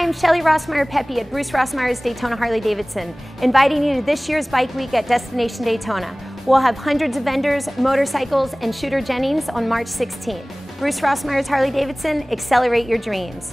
I'm Shelly Rossmeyer Pepe at Bruce Rossmeyer's Daytona Harley Davidson, inviting you to this year's Bike Week at Destination Daytona. We'll have hundreds of vendors, motorcycles, and Shooter Jennings on March 16th. Bruce Rossmeyer's Harley Davidson, accelerate your dreams.